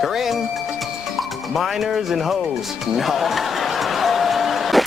Kareem. Miners and hoes. No.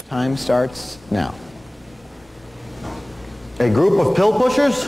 Time starts now. A group of pill pushers?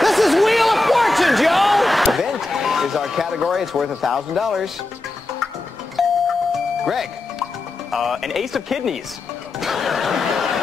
This is Wheel of Fortune, Joe! Event is our category. It's worth a $1,000. Greg. Uh, an ace of kidneys.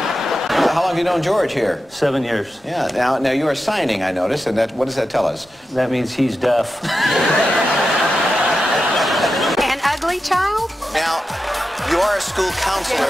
How long have you known George here? Seven years. Yeah, now, now you are signing, I notice, and that, what does that tell us? That means he's deaf. An ugly child? Now, you are a school counselor.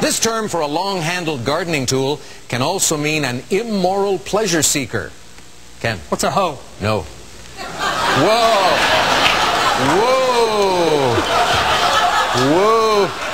This term for a long-handled gardening tool can also mean an immoral pleasure seeker. Ken? What's a hoe? No. Whoa! Whoa! Whoa!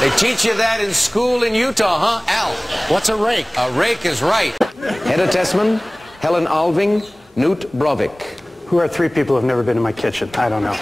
They teach you that in school in Utah, huh? Al, what's a rake? A rake is right. Hedda Tesman, Helen Alving, Knut Brovik. Who are three people who have never been in my kitchen? I don't know.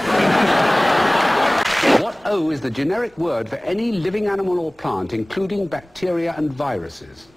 What O is the generic word for any living animal or plant, including bacteria and viruses?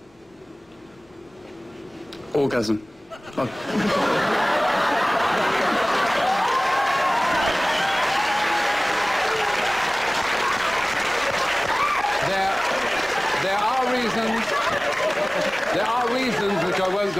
Orgasm. There,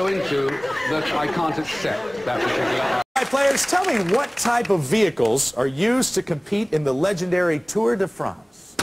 which I into that I can't accept that particular All right, players, tell me what type of vehicles are used to compete in the legendary Tour de France?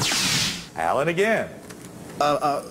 Alan again. Uh,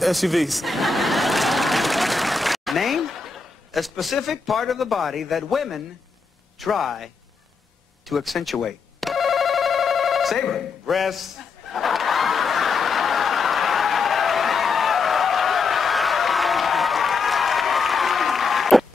SUVs. Name a specific part of the body that women try to accentuate. Saber. Breasts.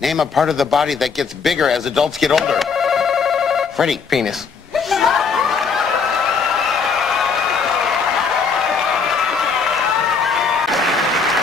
Name a part of the body that gets bigger as adults get older. Freddie. Penis.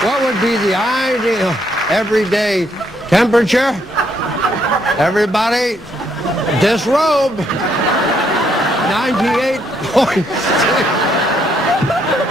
What would be the ideal everyday temperature? Everybody, disrobe. 98.6.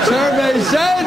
Survey said,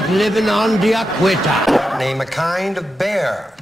like living on the equator. Name a kind of bear.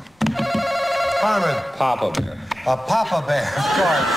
Harmon. Papa Bear. A papa bear, of course.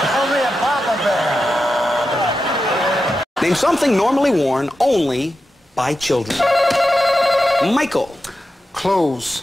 Show me a papa bear. Name something normally worn only by children. Michael. Clothes.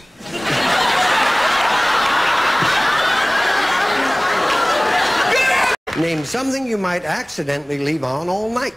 Name something you might accidentally leave on all night.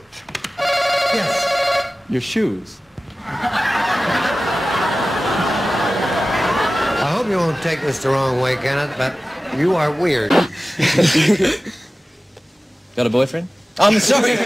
Yes. Your shoes. I hope you won't take this the wrong way, Kenneth, but you are weird. Got a boyfriend? I'm sorry.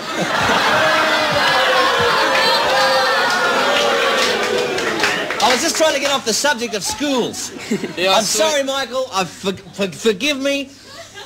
I was just trying to get off the subject of schools. I'm sorry, Michael. I for, for, forgive me.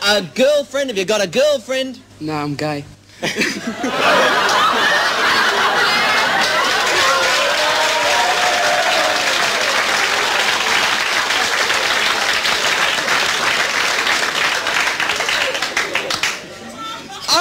A girlfriend? Have you got a girlfriend? No, I'm gay.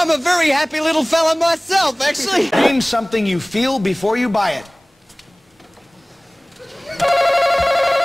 I'm a very happy little fella myself, actually. Name something you feel before you buy it.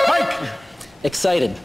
Mike. Excited.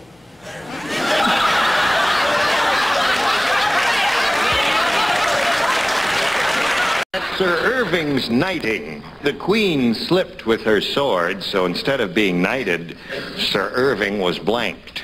Sir Irving's knighting. The queen slipped with her sword, so instead of being knighted, Sir Irving was blanked.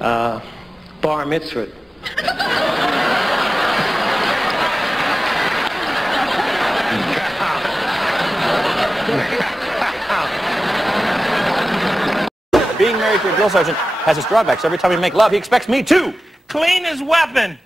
Uh, bar mitzvah. Being married to a drill sergeant has its drawbacks. Every time we make love, he expects me to clean his weapon.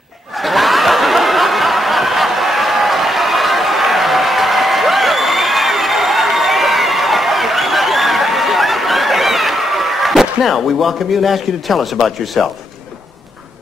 Now, we welcome you and ask you to tell us about yourself.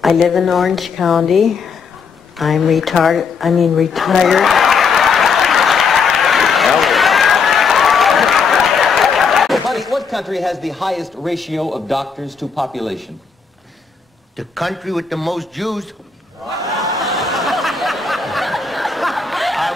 I live in Orange County. I'm retarded, I mean retired. What country has the highest ratio of doctors to population? The country with the most Jews. I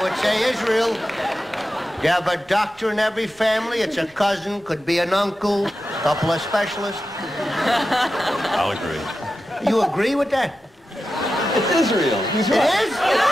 would say Israel. You have a doctor in every family. It's a cousin, could be an uncle, a couple of specialists. I'll agree. You agree with that? It's Israel. He's right. is?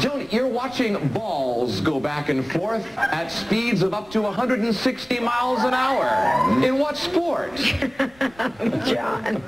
Joan, you're watching balls go back and forth at speeds of up to 160 miles an hour. In what sport? John.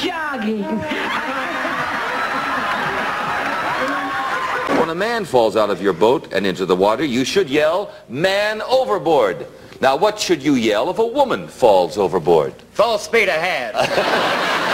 Jogging. When a man falls out of your boat and into the water, you should yell, man overboard. Now, what should you yell if a woman falls overboard? Full speed ahead.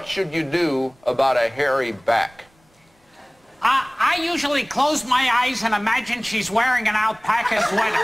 What should you do about a hairy back? Uh, I usually close my eyes and imagine she's wearing an alpaca sweater.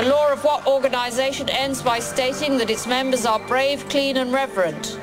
The law of what organization ends by stating that its members are brave, clean, and reverent?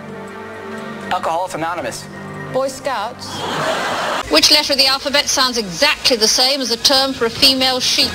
Alcoholics Anonymous. Boy Scouts. Which letter of the alphabet sounds exactly the same as a term for a female sheep?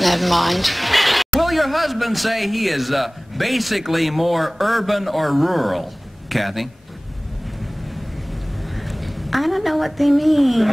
Never mind. Will your husband say he is uh, basically more urban or rural, Kathy? I don't know what they mean.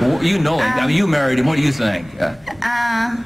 W- You know it. I mean, you married him. What do you think? Uh, Uh,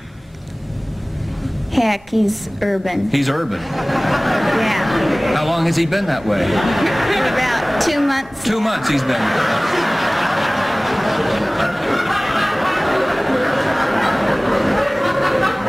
heck, he's urban. he's urban. Yeah. How long has he been that way? About two months. Two months he's been.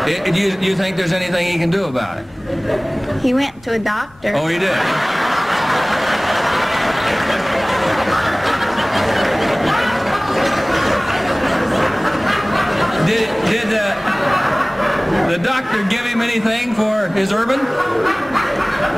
Do you, you think there's anything he can do about it? He went to a doctor. Oh, he did. Did, did uh, the doctor give him anything for his urban?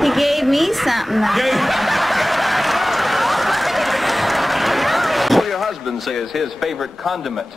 He gave me something. What do your husband say is his favorite condiment?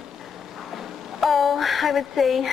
Oh, I would say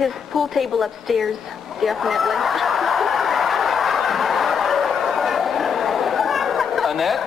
his pool table upstairs, definitely. Annette?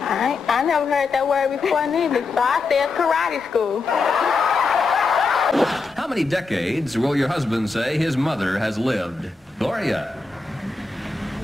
I, I never heard that word before neither, so I said karate school. How many decades will your husband say his mother has lived? Gloria.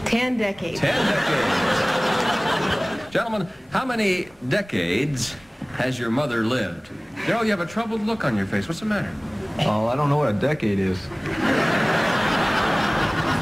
Ten decades. Ten decades. Gentlemen, how many decades has your mother lived? Daryl, you have a troubled look on your face. What's the matter? Oh, I don't know what a decade is.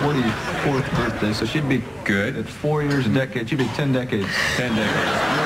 44th birthday, so she'd be good. It's four years a decade. She'd be 10 decades. 10 decades.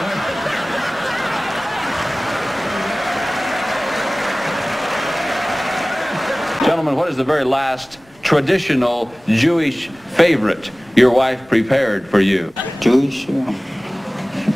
Gentlemen, what is the very last traditional Jewish favorite your wife prepared for you? Jewish?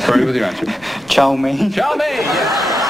Hurry with your answer. Chow mein. Chow mein, yes.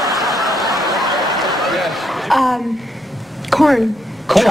Um, corn. Corn.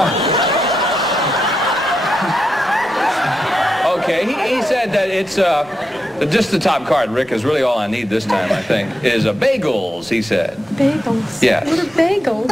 Okay, he, he said that it's uh, just the top card, Rick, is really all I need this time, I think, is uh, bagels, he said. Bagels. Yes. What are bagels?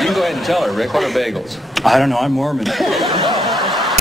You can go ahead and tell her, Rick, what are bagels? I don't know. I'm Mormon.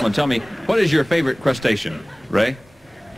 well, tell me, what is your favorite crustacean, Ray?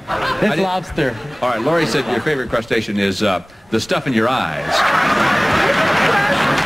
It's lobster. All right, Lori said your favorite crustacean is uh, the stuff in your eyes.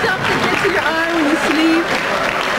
Stuff that gets in your eye when you sleep.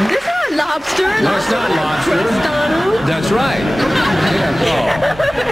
This is not lobster. No, it's not lobster. Crust, Donald. That's right.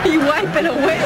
you wipe it away.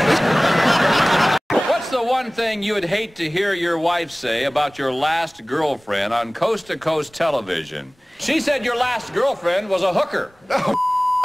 What's the one thing you would hate to hear your wife say about your last girlfriend on coast-to-coast television? She said your last girlfriend was a hooker. Never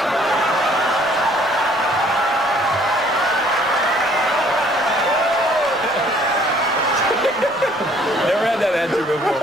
had that answer before.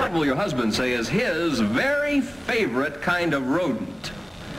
What will your husband say is his very favorite kind of rodent?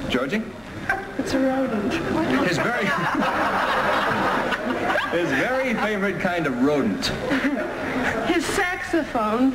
Georgie? It's a rodent. His very... His very favorite kind of rodent. His saxophone.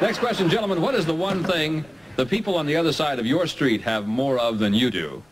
Next question, gentlemen. What is the one thing the people on the other side of your street have more of than you do?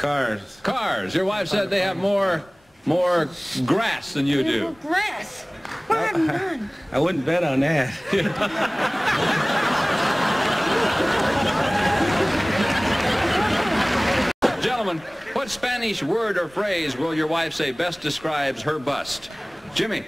Cars. Cars. Your wife said they have more, more grass than you do. Grass. What have you done? I wouldn't bet on that. Gentlemen, what Spanish word or phrase will your wife say best describes her bust? Jimmy.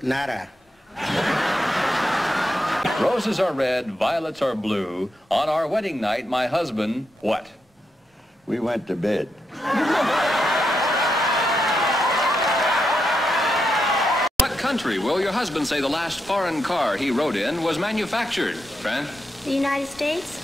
Nada. Roses are red, violets are blue. On our wedding night, my husband, what? We went to bed. What country will your husband say the last foreign car he rode in was manufactured? Fran? The United States?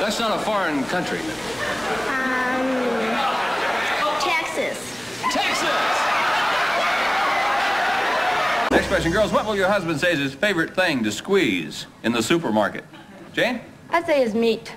That's not a foreign country. Um, Texas. Texas! Next question, girls. What will your husband say is his favorite thing to squeeze in the supermarket? Jane? I'd say his meat.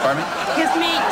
Pardon me? His meat.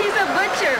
He's a butcher.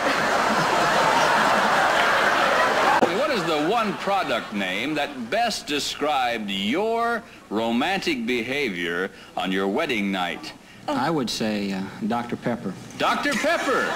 What is the one product name that best described your romantic behavior on your wedding night? I would say uh, Dr. Pepper. Dr. Pepper.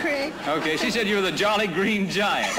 Craig. Okay, she said you were the Jolly Green Giant.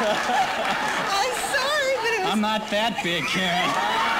I'm sorry, but it was... I'm not that big, Karen.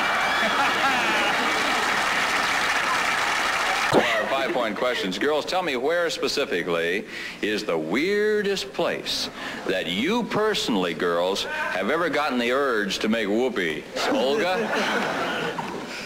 Our five-point questions. Girls, tell me where specifically is the weirdest place that you personally, girls, have ever gotten the urge to make whoopee? Olga?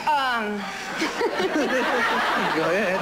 Um. Go ahead.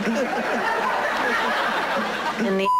In the